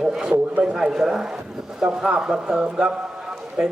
60 ไม่ใช่ซะแล้วเจ้าภาพมาเติมครับ เป็น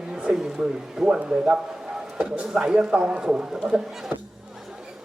40,000ท้วนเลยครับ สงสัยจะตองสูงแ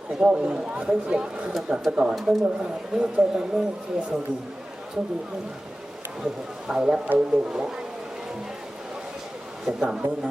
ต่ก็มีไม่เสร็จที่จะกลับไปก่อนไม่มีโอกาสที่เจอกันแน่เชียร์โชคดีโชคดีขึ้นไปแล้วไปหนึ่งแล้ว จะกลับได้ไง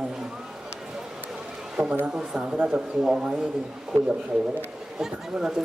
ต้องมารักลูกสาวก็น่าจะครัวเอาไว้ดิคุยกับใครวะเนี่ยไอ้ท้ายว่าเราจะ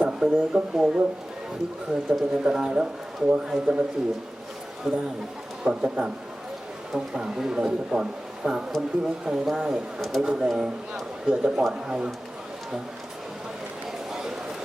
กลับไปเลยก็กลัวว่าพี่เคยจะเป็นอันตรายแล้ว กลัวใครจะมาจีบไม่ได้ ก่อนจะกลับ ต้องฝากไว้ดูแลซะก่อนฝากคนที่ไว้ใจได้ไว้ดูแลเผื่อจะปลอดภัยนะ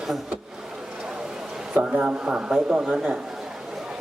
อะสอนรามฝากไว้ก็งั้นน่ะ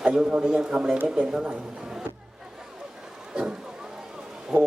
อายุเท่านี้ยังทำอะไรไม่เป็นเท่าไหร่ โอ้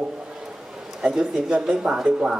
อายุสีเงินไม่ฝากดีกว่า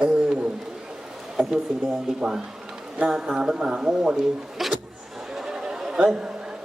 เอออายุสีแดงดีกว่า หน้าตามันหมาโง่ดี เฮ้ย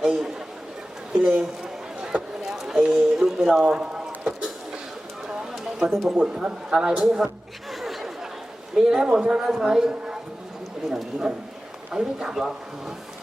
ไอ้พี่เลไอ้ลูกไปรอประเทศประบุตรครับ อะไรนี่ครับ มีแล้วหมดชนะชัยไม่ได้หนังที่ไหนไอ้ไม่กลับเหรอ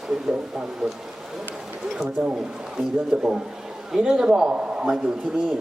เป็นเดินตามหมดข้าพเจ้ามีเรื่องจะบอกมีเรื่องจะบอก มาอยู่ที่นี่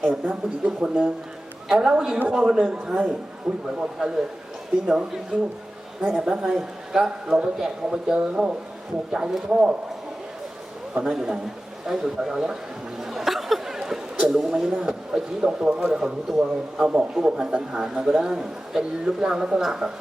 แอบนั่งผู้หญิงทุกคนหนึงแอบเล่าผู้หญิงทุกคนคนหนึ่งใช่อุ้ยเหมือนคนกันเลยจริงเหรอจริงนายแอบนั่งใครๆก็ลงไปแจกลงไปเจอเขา ถูกใจไม่ชอบเขานั่งอยู่ไหนได้อยู่แถวๆเนี้ยจะรู้ไหมนะไปชี้ตรงตัวเขาเลยเขารู้ตัวเลยเอาบอกรูปพันธ์สันฐานมาก็ได้ เป็นรูปร่างลักษณะแบบ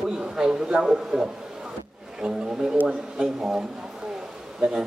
ผู้หญิงไทยรูปร่างอบอวบโอ้ไม่อ้วนไม่หอมยังไง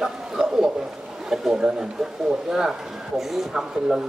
ก็ก็อวบเลยจะปวดแล้วไงจะปวดเนี่ยล่ะผมนี่ทำเป็นลอน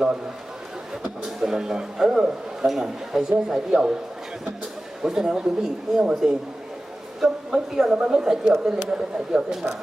เป็นร้อนๆเออๆแล้วไงใส่เสื้อสายเดี่ยวคุณแสดงว่าเป็นผู้หญิงเที่ยวอะสิ ก็ไม่เปรี้ยวแล้วมันไม่สายเดี่ยวเส้นเล็กมันเป็นสายเดี่ยวเส้นหนา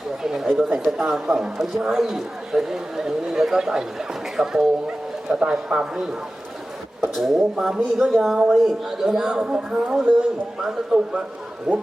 เดี่ยวเส้นนั้นไอตัวใส่เสื้อกล้ามเปล่าไม่ใช่ใส่เส้นนี้แล้วก็ใส่กระโปรงสไตล์ปาล์มนี่โอ้ปามี่ก็ยาวเลยยาวๆเท่าเท้าเลยผมมาสตุกอะโอ้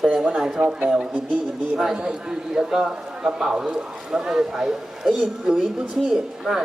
แสดงว่านายชอบแนวอินดี้อินดี้ใช่ใช่ดีดีแล้วก็กระเป๋านี่ไม่เคยใช้เอ้ยหลุยส์กุชชี่ไม่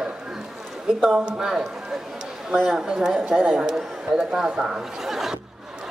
วิกตองไม่ไม่อะไม่ใช้ใช้อะไรใช้ตะกร้าสาร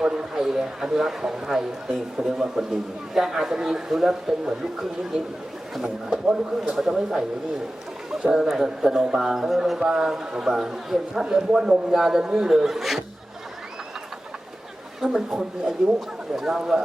คนไทยเลยอนุรักษ์ของไทย นี่เขาเรียกว่าคนดีแต่อาจจะมีดูแล้วเป็นเหมือนลูกครึ่งนิดทำไมมาๆเพราะลูกครึ่งเนี่ยเขาจะไม่ใส่ไว้นี่เจอไหนสโนบาร์เออโนบาโนบาร์เห็นชัดเลยเพราะว่านมยาจะนี่เลยนั่นมันคนมีอายุเหมือนเราอะ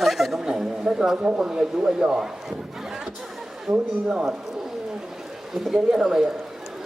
มันเห็นตรงไหนอะถ้าเราชอบคนมีอายุอาหยอดรู้ดีหลอดจะเรียกทำไมอะ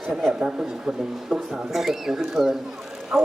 ฉันแอบรักผู้หญิงคนหนึ่งลูกสาวน่าจะครูพี่เพิร์น เอ้า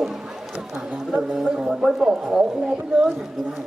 จะฝากนางไปแล้วดูแลไม่ก่อนไม่บอกขอครูไปเลย ไม่ได้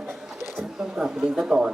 ฉันต้องกลับไปดินซะก่อน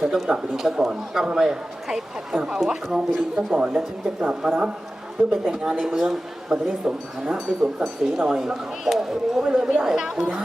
ฉันต้องกลับไปดินซะก่อน กลับทำไมอะใครผัดกกะลับเพราไปวะครองไปดินซะก่อน แล้วฉันจะกลับมารับ เพื่อไปแต่งงานในเมือง มันจะได้สมฐานะได้สมศักดิ์ศรีหน่อย แล้วเขาบอกครูไปเลยไม่ได้เหรอไม่ได้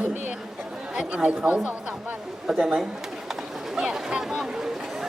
อาทิตย์อายเขาสองสามวัน เข้าใจไหมเนี่ยข้างห้อง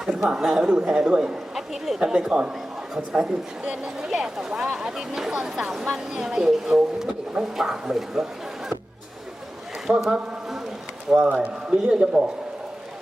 ฉันฝากนายไว้ดูแลด้วย อาทิตย์หรือฉันไปเดือนก่อน เขาใช้เดือนนึงนี่แหละแต่ว่าอาทิตย์นึงก่อนสามวันเนี่ยอะไรเกงลงนี่ไม่ปากเหม็นวะพ่อครับ ว่าไงมีเรื่องจะบอก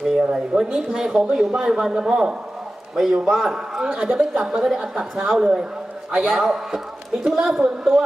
มีอะไรวันนี้ใครของไม่อยู่บ้านวันนะพ่อไม่อยู่บ้านอืมอาจจะไม่กลับมาก็ได้อากลับเช้าเลย อายะเช้ามีธุระส่วนตัว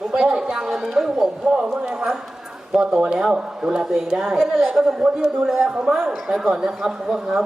มึงไปไหนจังเลยมึงไม่ห่วงพ่อมั้างไงฮะพ่อโตแล้ว ดูแลตัวเองได้ แค่นั่นแหละก็สมควรที่จะดูแลเขามั่งไปก่อนนะครับพ่อครับ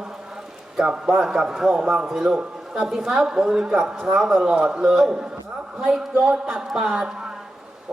กลับบ้านกลับช่องบ้างสิลูก กลับดีครับมึงนี่กลับเช้าตลอดเลเอ้ายให้รอตักบาตร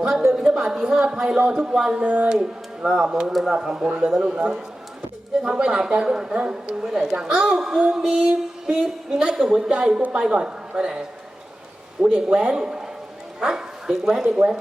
พระเดินบิณฑบาตตีห้าภัยรอทุกวันเลยหน้ามึงไม่น่าทำบุญเลยนะลูกนะจะทำไปไหนจังนะมึงไปไหนจัง อ้าวกูมีมีมีนัดกับหัวใจกูไปก่อนไปไหน กูเด็กแว้นฮะ เด็กแว้นเด็กแว้น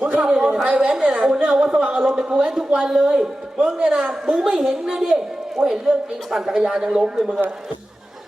มึงขับมอเตอร์ไซค์แว้นเนี่ยนะโอ้หน้าวัดสว่างอารมณ์เป็นกูแว้นทุกวันเลย มึงเนี่ยนะ มึงไม่เห็นนะดิกูเห็นเรื่องจริงปั่นจักรยานยังล้มเลยมึงอะ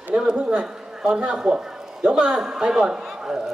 อันนั้นมันเพิ่งหัด ตอนห้าขวบ เดี๋ยวมาไปก่อน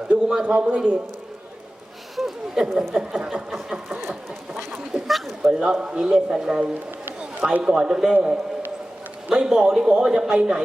ดูกูมาทองมึงให้ดีเป็นเลาะอีเลสนันไปก่อนนะแม่ ไม่บอกดีกว่าว่าจะไปไหน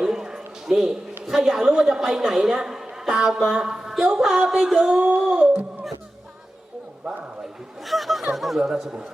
นี่ ถ้าอยากรู้ว่าจะไปไหนนะ ตามมา เดี๋ยวพาไปดูบ้าอะไรดิเราต้องเรียนราชบุตร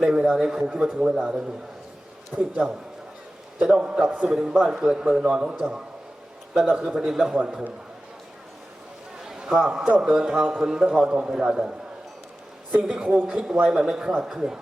ในเวลานี้ครูคิดว่าถึงเวลาแล้วลูกที่เจ้า จะต้องกลับสู่แผ่นดินบ้านเกิดเมืองนอนของเจ้า นั่นก็คือแผ่นดินนครธมหากเจ้าเดินทางคนนครธมเวลาใดสิ่งที่ครูคิดไว้มันไม่คลาดเคลื่อน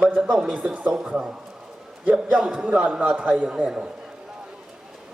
มันจะต้องมีศึกสงครามเยียบย่ำถึงลานนาไทยอย่างแน่นอน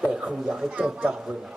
แต่ครูอยากให้เจ้าจำไว้นะ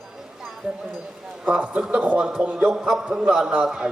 หากศึกนครธมยกทัพถึงลานนาไทย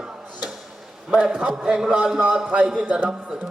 แม่ทัพแห่งลานนาไทยที่จะรับศึก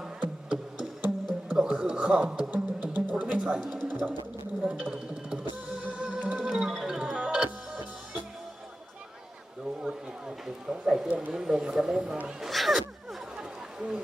ก็คือข้าคุณวิชัยจำไว้ ใส่เตี้ยนนี้เลนจะไม่มาอืม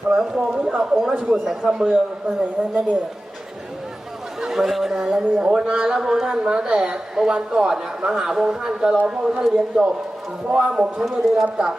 ทำไมพระองค์ไม่เอาองค์ราชบุตรแสงคำเมืองมาไหนนั่นนะเดือมารอนานแล้วหรือยังโอ้นานแล้วพระองค์ท่านมาแต่เมื่อวันก่อนเนี่ยมาหาพระองค์ท่านจะรอพระองค์ท่านเรียนจบ เพราะว่าหม่อมฉันไม่ได้รับจาก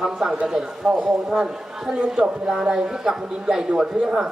คำสั่งจากเสด็จพ่อพระองค์ท่านถ้าเรียนจบเวลาใดให้กลับแผ่นดินใหญ่ด่วนพี่ค่ะ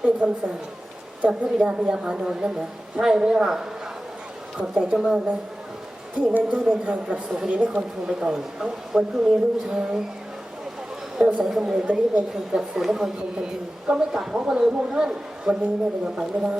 เป็นคำสั่งจากพระบิดาพญาพานนท์นั่นนะใช่พี่ค่ะ ขอบใจเจ้ามากนะ ที่อย่างนั้นเจ้าเดินทางกลับสู่คดีนครธมไปก่อนวันพรุ่งนี้รุ่งเช้าเราสายขโมยจะรีบเดินทางกลับสู่นครธมทันทีก็ไม่กลับพร้อมกันเลยพระองค์ท่าน วันนี้เนี่ยเรายังไปไม่ได้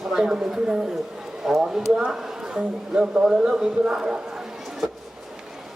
ทำไมเราอะจะมีธุระอีกอ๋อมีธุระใช่เริ่มโตแล้วเริ่มมีธุระแล้ว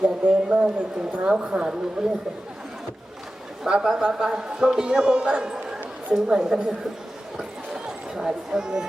อย่าเดินมากเลยถึงเท้าขาดอยู่เลยไปไปไปไปโชคดีนะพระองค์ท่านซื้อใหม่ก็ได้ขาดอันเลย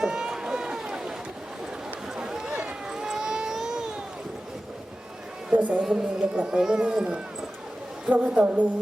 เราสายขโมยยังกลับไปไม่ได้หรอกเพราะว่าตอนนี้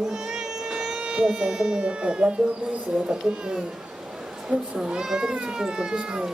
เราสายขโมยแอบยักยอกหน้าเสือกับพิพีลูกสาวเขาก็ได้ชคือคุณผู้ชาย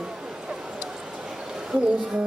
พรุ่งนี้เช้า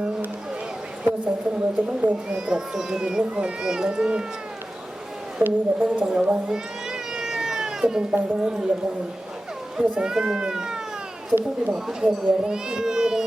เราสายขโมยจะต้องเดินทางกลับสู่แผ่นดินนครพนมแล้วด้วยวันนี้เราตั้งใจเอาไว้จะเป็นไปได้ดีอย่างไรเพื่อสายขโมยจะต้องไปบอกพี่เพนเมียเราที่นี่ได้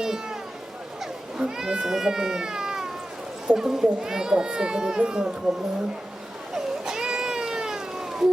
พ่อของสายขโมย จะต้องเดินทางกลับสู่แผ่นดินนครพนมแล้ว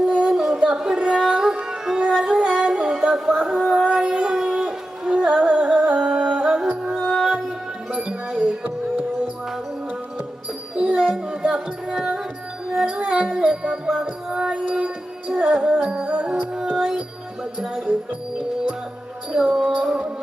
เล่นกับรักเล่นกับไฟเลยมาใกล้ตัวเล่นกับรักเล่นกับไฟเลยมาใกล้ตัวโชม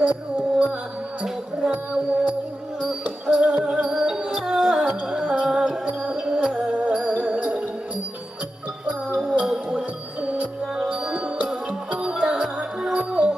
ระรัวอกเรา เออเฝ้าคุณเคืองต้องจากลูก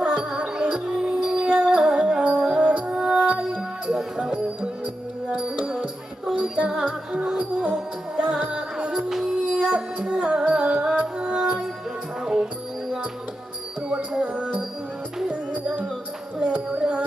จาเมียเข้าเมืองต้องจากลูกจาเมียเข้าเมืองตัวเธอ เลวร้า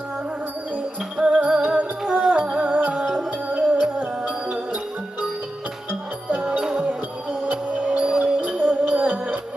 ยเออ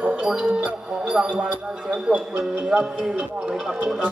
ขอบคุณเจ้าของรางวัลและเสียงปรบมือรับที่มอบให้กับผู้น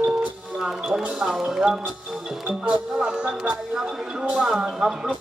ำงานของเราครับเอาสำหรับท่านใดครับที่รู้ว่าทำลูก